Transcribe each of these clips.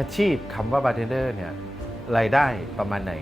อาชีพคำว่าบาร์เทนเดอร์เนี่ยรายได้ประมาณไหน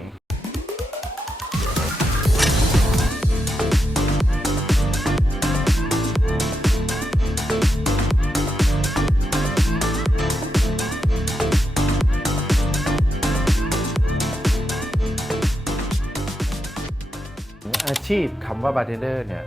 อาชีพคำว่าบาร์เทนเดอร์เนี่ย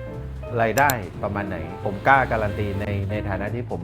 รายได้ประมาณไหน ผมกล้าการันตีในในฐานะที่ผม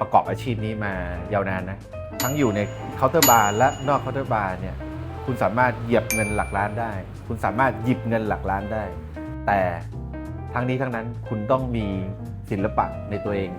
ประกอบอาชีพนี้มายาวนานนะ ทั้งอยู่ในเคาน์เตอร์บาร์และนอกเคาน์เตอร์บาร์เนี่ยคุณสามารถเหยียบเงินหลักล้านได้ คุณสามารถหยิบเงินหลักล้านได้ แต่ทั้งนี้ทั้งนั้นคุณต้องมีศิลปะในตัวเอง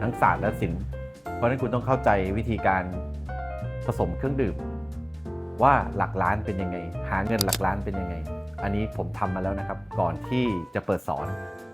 ทั้งศาสตร์และศิลป์เพราะนั้นคุณต้องเข้าใจวิธีการผสมเครื่องดื่ม ว่าหลักล้านเป็นยังไง หาเงินหลักล้านเป็นยังไง อันนี้ผมทำมาแล้วนะครับ ก่อนที่จะเปิดสอน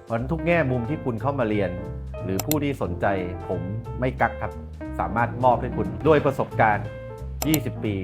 เพราะนั้นทุกแง่มุมที่คุณเข้ามาเรียน หรือผู้ที่สนใจผมไม่กักครับ สามารถมอบให้คุณด้วยประสบการณ์ 20 ปี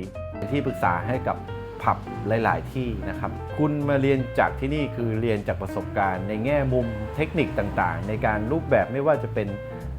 ที่ปรึกษาให้กับผับหลาย ๆ ที่นะครับ คุณมาเรียนจากที่นี่คือเรียนจากประสบการณ์ ในแง่มุมเทคนิคต่าง ๆ ในการรูปแบบไม่ว่าจะเป็น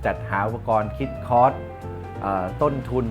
จัดหาอุปกรณ์คิดคอร์สต้นทุน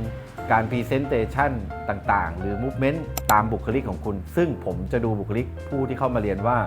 การพรีเซนเตชันต่าง ๆ หรือมูฟเมนต์ตามบุคลิกของคุณ ซึ่งผมจะดูบุคลิกผู้ที่เข้ามาเรียนว่า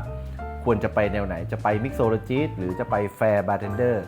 ควรจะไปแนวไหนจะไปมิกโซโลจิสหรือจะไปแฟร์บาร์เทนเดอร์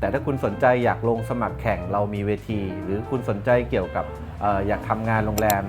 แต่ถ้าคุณสนใจอยากลงสมัครแข่งเรามีเวที หรือคุณสนใจเกี่ยวกับอออยากทำงานโรงแรม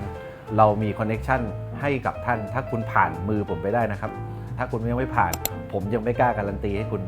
เรามีคอนเน็ชันให้กับท่าน ถ้าคุณผ่านมือผมไปได้นะครับ ถ้าคุณยังไม่ผ่าน ผมยังไม่กล้าการันตีให้คุณ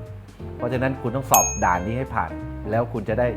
เพราะฉะนั้นคุณต้องสอบด่านนี้ให้ผ่าน แล้วคุณจะได้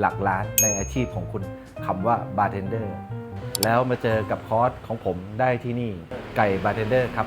หลักล้านในอาชีพของคุณคำว่าบาร์เทนเดอร์แล้วมาเจอกับคอร์สของผมได้ที่นี่ไก่บาร์เทนเดอร์ครับ